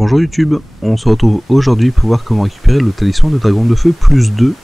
Bonjour YouTube, on se retrouve aujourd'hui pour voir comment récupérer le talisman de dragon de feu plus 2.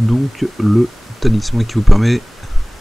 Donc le talisman qui vous permet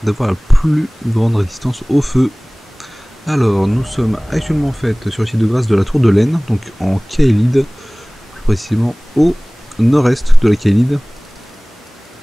d'avoir la plus grande résistance au feu. Alors nous sommes actuellement en fait sur le site de grâce de la tour de laine, donc en Kaelid, plus précisément au nord-est de la Kaelid.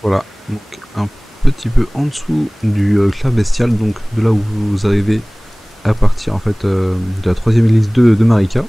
Voilà, donc un petit peu en dessous du euh, clair bestial, donc de là où vous arrivez à partir en fait euh, de la troisième église de, de Marika.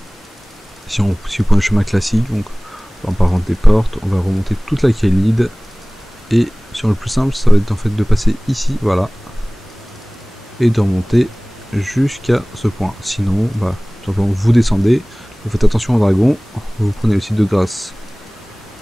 Si on, si prend le chemin classique, donc en partant des portes, on va remonter toute la Kaelid. Et sur le plus simple, ça va être en fait de passer ici, voilà. Et de remonter jusqu'à ce point. Sinon, bah, vous descendez, vous faites attention au dragon, vous prenez le site de grâce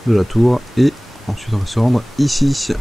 de la tour, et ensuite on va se rendre ici.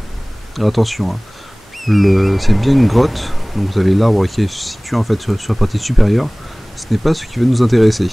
attention, hein. c'est bien une grotte, donc vous avez l'arbre qui est situé en fait sur la partie supérieure. Ce n'est pas ce qui va nous intéresser.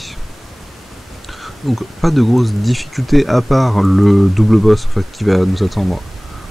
Donc pas de grosses difficultés à part le double boss en fait qui va nous attendre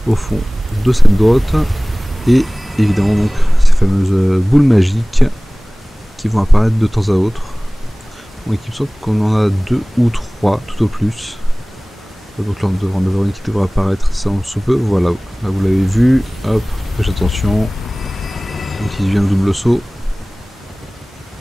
au fond de cette grotte et évidemment donc ces fameuses euh, boules magiques qui vont apparaître de temps à autre. Donc il me semble qu'on en a deux ou trois tout au plus. Donc là on devrait en avoir une qui devrait apparaître ça sous peu. Voilà, là vous l'avez vu. Hop, faites attention. On utilise bien le double saut.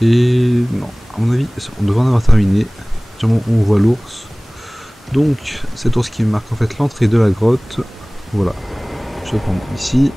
Et non, à mon avis, on devrait en avoir terminé on voit l'ours. Donc cet ours qui marque en fait l'entrée de la grotte. Voilà. Je vais prendre ici.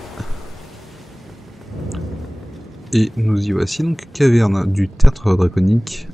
Et nous y voici donc caverne du tertre draconique.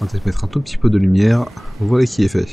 On va peut-être mettre un tout petit peu de lumière. Voilà qui est fait.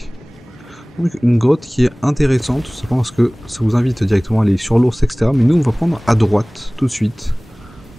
Donc une grotte qui est intéressante, simplement parce que ça vous invite directement à aller sur l'ours, etc. Mais nous on va prendre à droite tout de suite.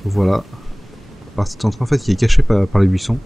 Voilà. Par cette entrée en fait qui est cachée par les buissons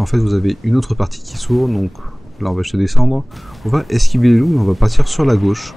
en fait vous avez une autre partie qui s'ouvre, donc là on va se descendre. On va esquiver les loups, mais on va partir sur la gauche.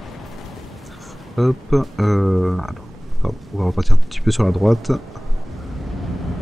Hop, euh, on va repartir un petit peu sur la droite.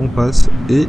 On passe et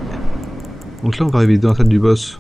donc là on va arriver dans la salle du boss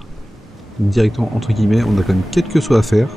directement entre guillemets. On a quand même quelques sauts à faire.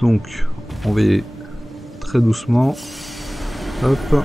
Donc on va y aller très doucement. Hop.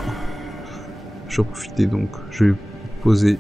Je vais profiter donc. Je vais poser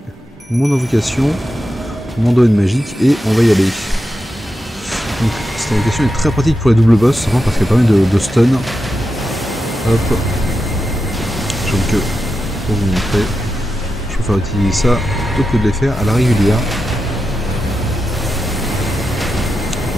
mon invocation mon domaine magique et on va y aller. Cette invocation est très pratique pour les doubles boss, simplement parce qu'elle permet de, stun. Hop. Donc pour vous montrer, je préfère utiliser ça plutôt que de les faire à la régulière.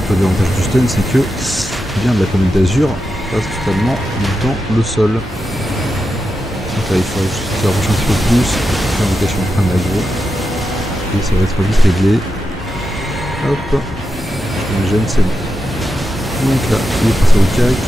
L'avantage du stun c'est que bien de la commune d'azur passe totalement dans le sol. Donc là il faut juste un petit peu plus, l'invocation prenne l'aggro et ça va être vite réglé. Hop, je me gêne, c'est bon. Donc là, il est passé au cac.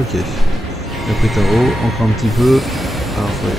Ok. Après tarot, encore un petit peu. Parfait.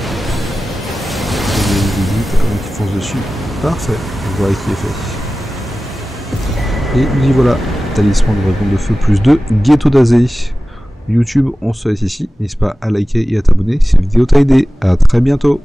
Avant qu'il fonce dessus. Parfait. Voilà qui est fait. Et y voilà. Talisman de dragon de feu plus 2, ghetto d'azé. YouTube, on se laisse ici. N'hésite pas à liker et à t'abonner si la vidéo t'a aidé. A très bientôt.